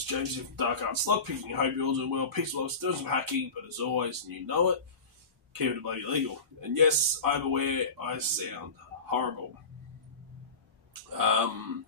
it's James here from Dark Arts Lock Picking. Hope you're all doing well. Pixel Love's still some hacking, but as always, and you know it, keep it bloody legal. And yes, I'm aware I sound horrible. Um,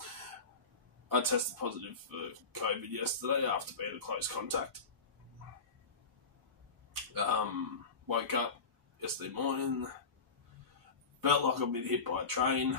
I tested positive for COVID yesterday after being a close contact. Um, woke up yesterday morning, felt like I'd been hit by a train,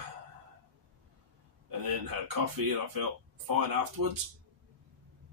and then had a coffee, and I felt fine afterwards.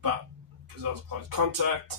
But because I was close contact,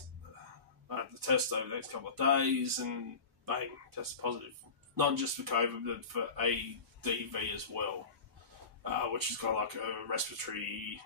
I had the test over the next couple of days, and bang, tested positive. Not just for COVID, but for ADV as well, uh, which is kind of like a respiratory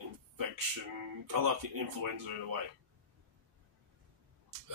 infection, kind of like influenza in a way.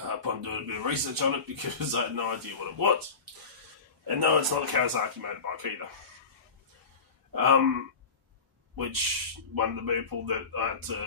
Uh, upon doing a bit of research on it because I had no idea what it was. And no, it's not a Kawasaki motorbike either. Um, which one of the people that I had to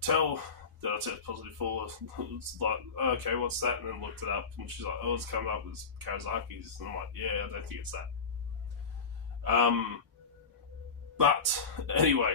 tell that I tested positive for was like, okay, what's that? And then looked it up, and she's like, oh, it's come up with Kawasaki's. And I'm like, yeah, I don't think it's that. Um, but anyway,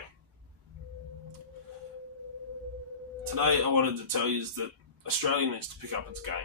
today I wanted to tell you is that Australia needs to pick up its game.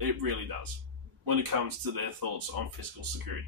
It really does when it comes to their thoughts on physical security.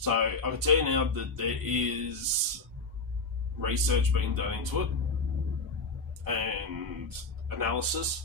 So I can tell you now that there is research being done into it and analysis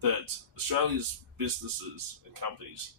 that Australia's businesses and companies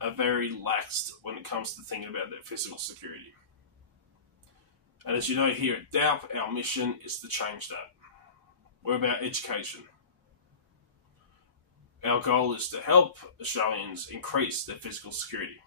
are very laxed when it comes to thinking about their physical security. And as you know, here at DALP, our mission is to change that. We're about education. Our goal is to help Australians increase their physical security.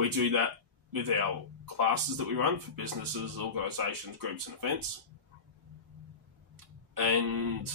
We do that with our classes that we run for businesses, organisations, groups, and events, and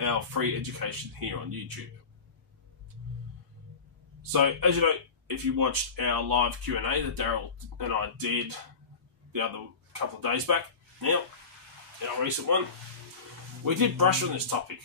our free education here on YouTube. So, as you know, if you watched our live Q and A that Darryl and I did the other couple of days back, now in our recent one, we did brush on this topic,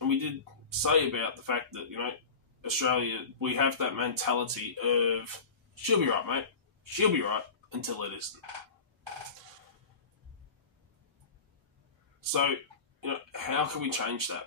and we did say about the fact that you know Australia, we have that mentality of she'll be right, mate. She'll be right until it isn't. So, you know, how can we change that?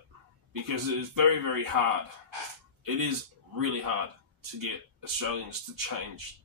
Because it is very, very hard. It is really hard to get Australians to change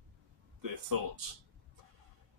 their thoughts.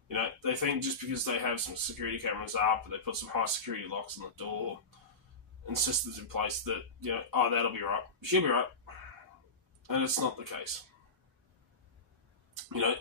You know, they think just because they have some security cameras up and they put some high security locks on the door and systems in place that, you know, oh, that'll be right. She'll be right. And it's not the case. You know,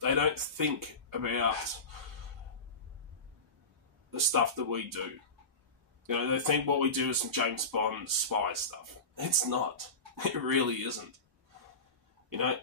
they don't think about the stuff that we do. You know, they think what we do is some James Bond spy stuff. It's not. It really isn't. You know,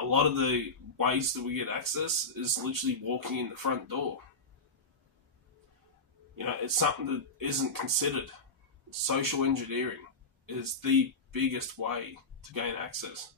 a lot of the ways that we get access is literally walking in the front door. You know, it's something that isn't considered. Social engineering is the biggest way to gain access.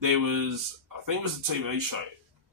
There was, I think it was a TV show.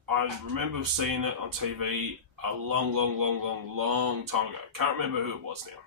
I remember seeing it on TV a long, long, long, long, long time ago. Can't remember who it was now.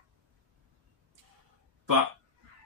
But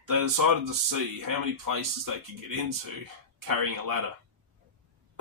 they decided to see how many places they could get into carrying a ladder.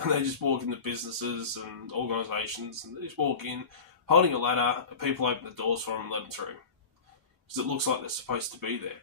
And they just walk into businesses and organisations and they just walk in holding a ladder, people open the doors for them and let them through. Because it looks like they're supposed to be there.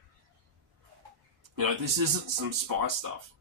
You know, this isn't some spy stuff.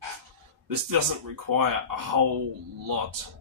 This doesn't require a whole lot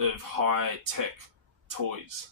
of high tech toys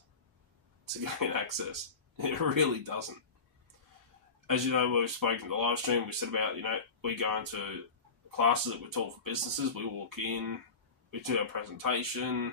to gain access. It really doesn't. As you know, we've spoken in the live stream, we said about, you know, we go into classes that we're taught for businesses, we walk in, we do our presentation,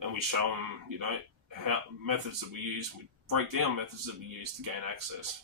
and we show them, you know, how methods that we use, we break down methods that we use to gain access.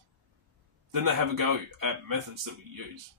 Then they have a go at methods that we use.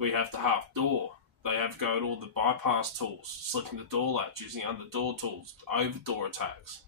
We have the half door. They have go at all the bypass tools, slicking the door latch, using under door tools, over door attacks,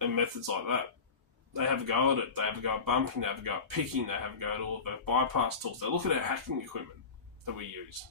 and methods like that. They have a go at it. They have a go at bumping. They have a go at picking. They have a go at all of the bypass tools. They look at our hacking equipment that we use.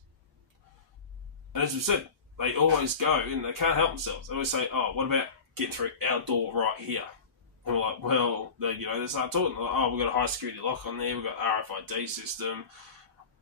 And as we said, they always go and they can't help themselves. They always say, "Oh, what about getting through our door right here?" And we're like, "Well, they, you know, they start talking. Like, oh, we've got a high security lock on there. We've got RFID system,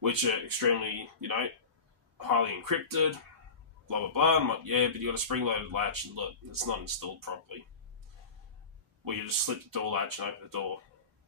which are extremely, you know, highly encrypted. blah blah blah. I'm like, yeah, but you got a spring loaded latch, and look, it's not installed properly. Well, you just slip the door latch and open the door.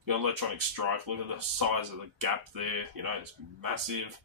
You got electronic strike. Look at the size of the gap there. You know, it's massive.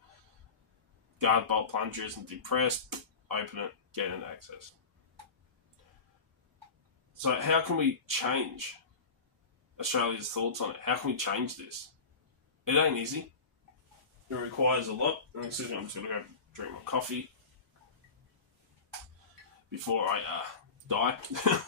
Guard bolt plunger isn't depressed. Open it, get in access. So, how can we change Australia's thoughts on it? How can we change this? It ain't easy. It requires a lot. Excuse me, I'm just to go drink my coffee before I uh, die.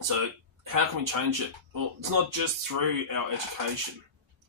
so, how can we change it? Well, it's not just through our education,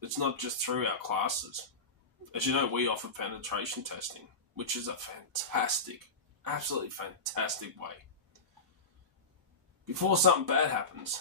it's not just through our classes. As you know, we offer penetration testing, which is a fantastic, absolutely fantastic way. Before something bad happens,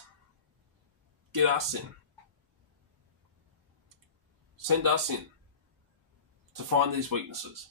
get us in. Send us in to find these weaknesses.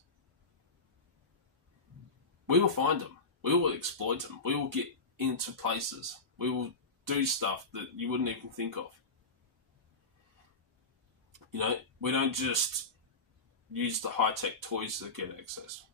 We will find them. We will exploit them. We will get into places. We will do stuff that you wouldn't even think of. You know, we don't just use the high tech toys to get access.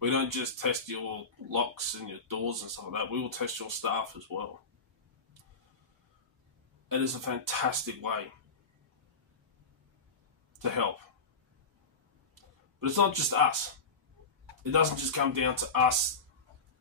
We don't just test your locks and your doors and stuff like that. We will test your staff as well. It is a fantastic way to help. But it's not just us. It doesn't just come down to us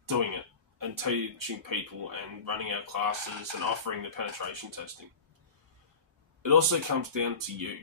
doing it and teaching people and running our classes and offering the penetration testing. It also comes down to you.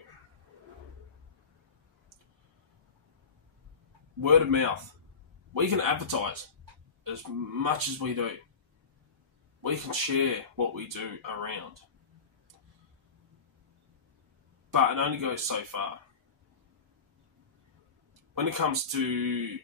Word of mouth. We can advertise as much as we do. We can share what we do around. But it only goes so far. When it comes to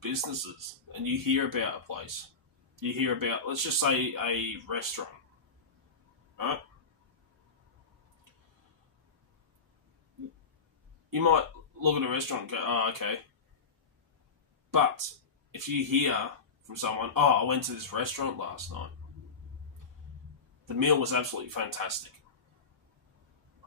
businesses and you hear about a place, you hear about, let's just say, a restaurant, right? You might look at a restaurant and go, oh, okay. But if you hear from someone, oh, I went to this restaurant last night, the meal was absolutely fantastic.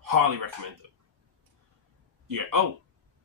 Highly recommend it. You go, oh,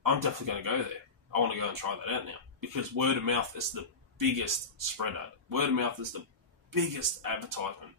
I'm definitely going to go there. I want to go and try that out now because word of mouth is the biggest spreader. Word of mouth is the biggest advertisement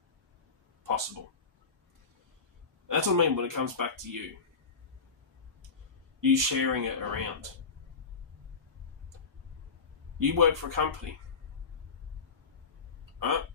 possible. That's what I mean when it comes back to you. You sharing it around. You work for a company. Right?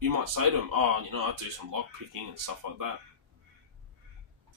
You might say to them, oh, you know, I do some lock picking and stuff like that.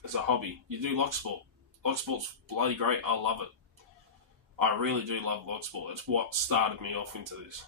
As a hobby. You do lock sport. Lock sport's bloody great. I love it. I really do love lock sport. It's what started me off into this.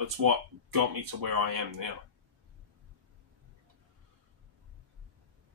It's what got me to where I am now.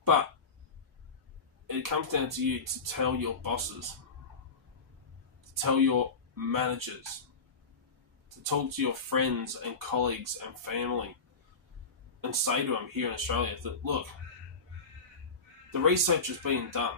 But it comes down to you to tell your bosses, to tell your managers, to talk to your friends and colleagues and family, and say to them here in Australia that look, the research is being done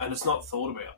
and it's not thought about.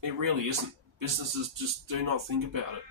It really isn't. Businesses just do not think about it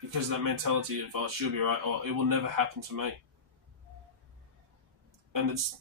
because that mentality of, oh, she'll be right, or it will never happen to me. And it's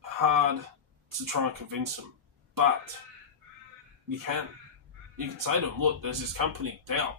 hard to try and convince them, but you can. You can say to them, look, there's this company, DALP.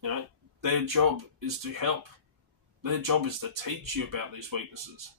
You know, their job is to help. Their job is to teach you about these weaknesses.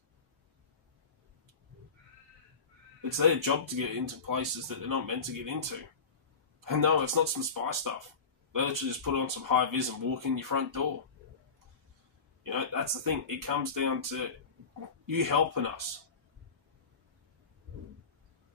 It's their job to get into places that they're not meant to get into. And no, it's not some spy stuff. They literally just put on some high vis and walk in your front door. You know, that's the thing. It comes down to you helping us.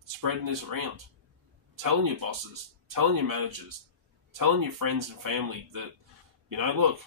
Spreading this around. Telling your bosses, telling your managers, telling your friends and family that, you know, look,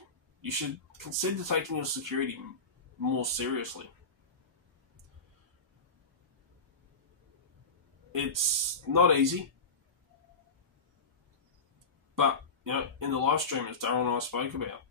you should consider taking your security more seriously. It's not easy. But, you know, in the live stream, as Darryl and I spoke about,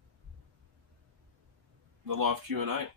the live Q&A,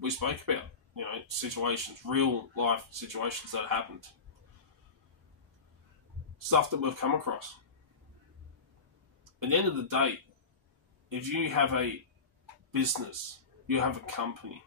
we spoke about, you know, situations, real life situations that happened. Stuff that we've come across. At the end of the day, if you have a business, you have a company,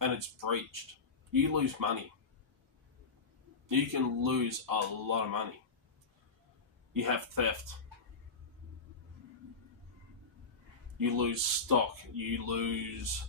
and it's breached, you lose money you can lose a lot of money. You have theft. You lose stock. You lose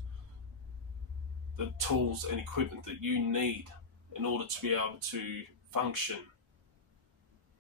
the tools and equipment that you need in order to be able to function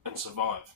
and survive.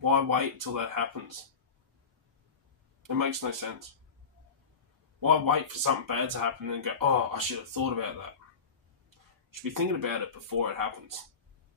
Why wait till that happens? It makes no sense. Why wait for something bad to happen and go, oh, I should have thought about that? Should be thinking about it before it happens.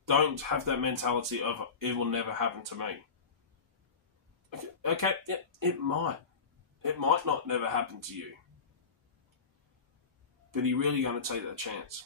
Don't have that mentality of it will never happen to me. Okay, okay yeah, it might. It might not never happen to you. But are you really going to take that chance?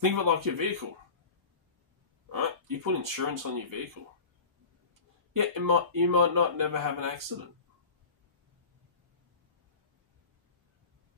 Think of it like your vehicle. Right? You put insurance on your vehicle. Yeah, it might you might not never have an accident.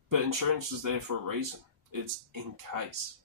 But insurance is there for a reason. It's in case.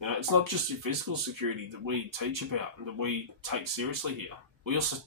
You know, it's not just your physical security that we teach about and that we take seriously here. We also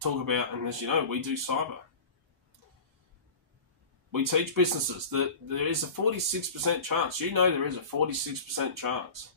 talk about, and as you know, we do cyber. We teach businesses that there is a 46% chance, you know, there is a 46% chance,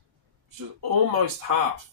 which is almost half,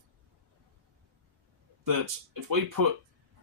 that if we put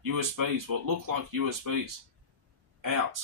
USBs, what look like USBs, out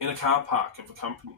in a car park of a company,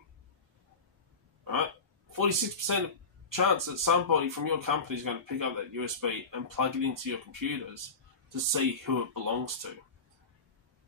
right? 46% chance that somebody from your company is going to pick up that USB and plug it into your computers to see who it belongs to.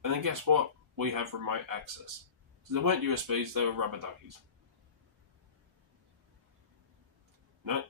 And then guess what? We have remote access. So they weren't USBs, they were rubber duckies. No,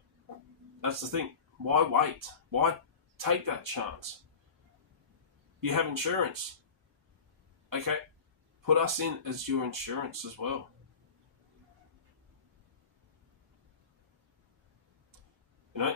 that's the thing. Why wait? Why take that chance? You have insurance. Okay, put us in as your insurance as well. You know,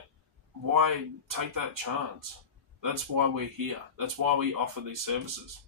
why take that chance? That's why we're here. That's why we offer these services.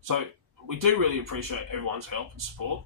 So we do really appreciate everyone's help and support.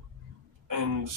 And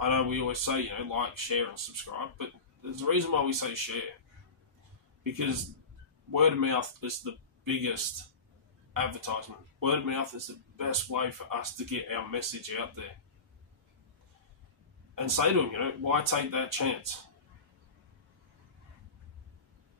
I know we always say, you know, like, share, and subscribe, but there's a reason why we say share. Because word of mouth is the biggest advertisement. Word of mouth is the best way for us to get our message out there and say to him, you know, why take that chance?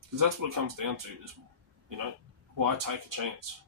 Because that's what it comes down to is, you know, why take a chance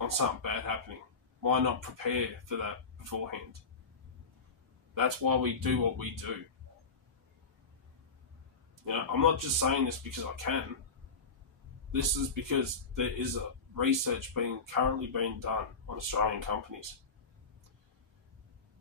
on something bad happening? Why not prepare for that beforehand? That's why we do what we do. You know, I'm not just saying this because I can. This is because there is a research being currently being done on Australian companies.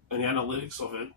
And the analytics of it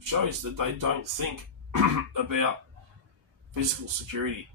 shows that they don't think about physical security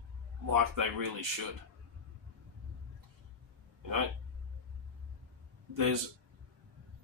like they really should. You know, there's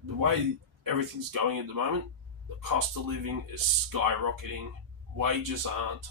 the way everything's going at the moment, the cost of living is skyrocketing, wages aren't.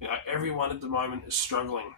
You know, everyone at the moment is struggling.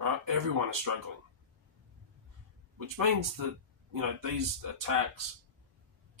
Right? Everyone is struggling. Which means that, you know, these attacks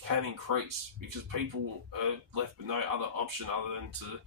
can increase because people are left with no other option other than to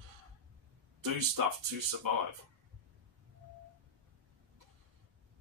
do stuff to survive.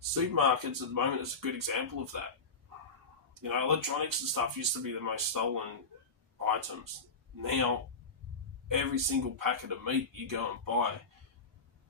Supermarkets at the moment is a good example of that. You know, electronics and stuff used to be the most stolen items. Now, every single packet of meat you go and buy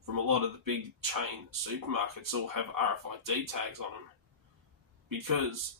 from a lot of the big chain supermarkets all have RFID tags on them because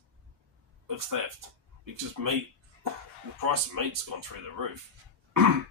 of theft. Because meat, the price of meat's gone through the roof. and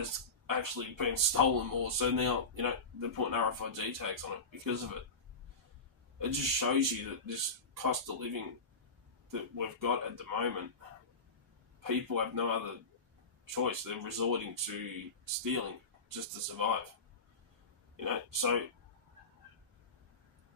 it's actually been stolen more. So now, you know, they're putting RFID tags on it because of it. It just shows you that this cost of living that we've got at the moment, people have no other choice. They're resorting to stealing just to survive. You know, so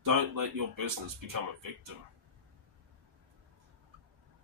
don't let your business become a victim.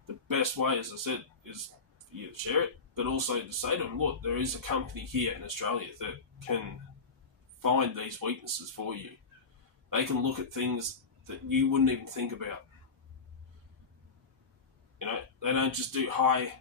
The best way, as I said, is for you to share it, but also to say to them, look, there is a company here in Australia that can find these weaknesses for you. They can look at things that you wouldn't even think about. You know, they don't just do high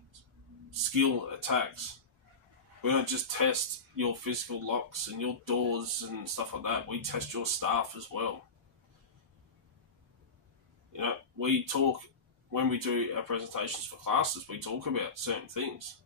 skill attacks. We don't just test your physical locks and your doors and stuff like that. We test your staff as well. You know, we talk when we do our presentations for classes. We talk about certain things,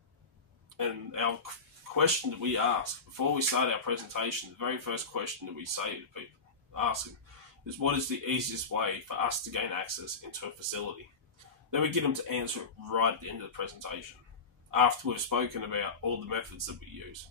and our question that we ask before we start our presentation, the very first question that we say to people, ask them, is what is the easiest way for us to gain access into a facility? Then we get them to answer it right at the end of the presentation, after we've spoken about all the methods that we use.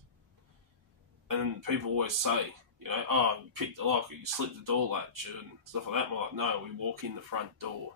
And people always say, you know, oh, you pick the lock, or you slip the door latch, and stuff like that. We're like, no, we walk in the front door.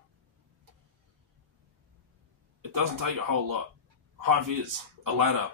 It doesn't take a whole lot. High vis, a ladder,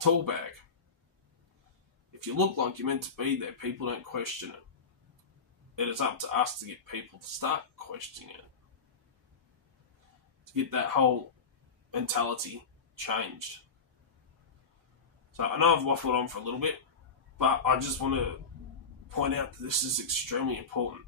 tool bag. If you look like you're meant to be there, people don't question it. It is up to us to get people to start questioning it. To get that whole mentality changed. So I know I've waffled on for a little bit, but I just want to point out that this is extremely important.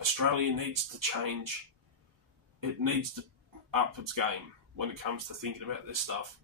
Australia needs to change. It needs to up its game when it comes to thinking about this stuff.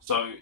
So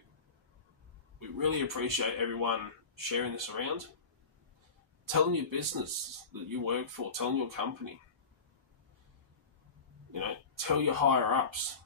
we really appreciate everyone sharing this around, telling your business that you work for, telling your company. You know, tell your higher ups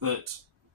that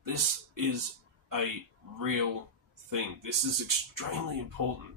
this is a real thing. This is extremely important.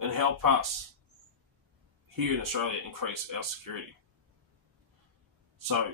And help us here in Australia increase our security. So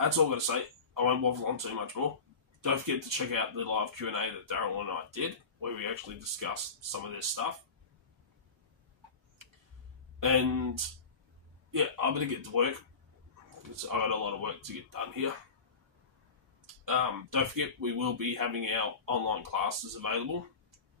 that's all I'm going to say. I won't waffle on too much more. Don't forget to check out the live Q&A that Darryl and I did, where we actually discussed some of this stuff. And yeah, I'm going to get to work. I got a lot of work to get done here. Um, don't forget, we will be having our online classes available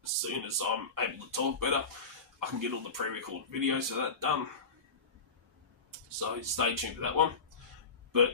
as soon as I'm able to talk better. I can get all the pre-recorded videos of that done. So stay tuned for that one. But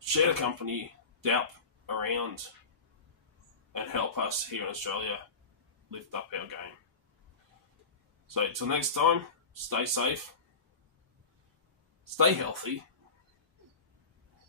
share the company, DALP around, and help us here in Australia lift up our game. So until next time, stay safe, stay healthy.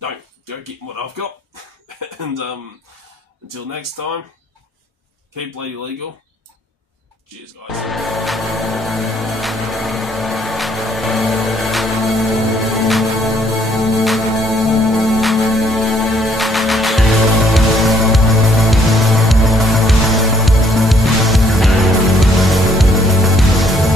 Don't go get what I've got. and um, until next time, keep legal. Cheers, guys.